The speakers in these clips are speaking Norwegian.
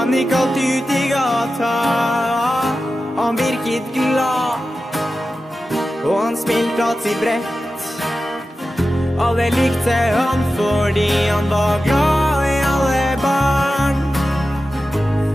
Han gikk alltid ut i gata. Han virket glad, og han smilte alltid bredt. Alle likte han fordi han var glad i alle barn.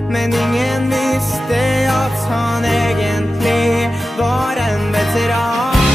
Men ingen visste at han egentlig var en veteran.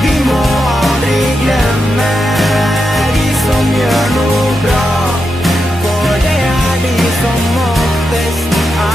Vi må aldri glemme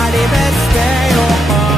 anniversaire. On part.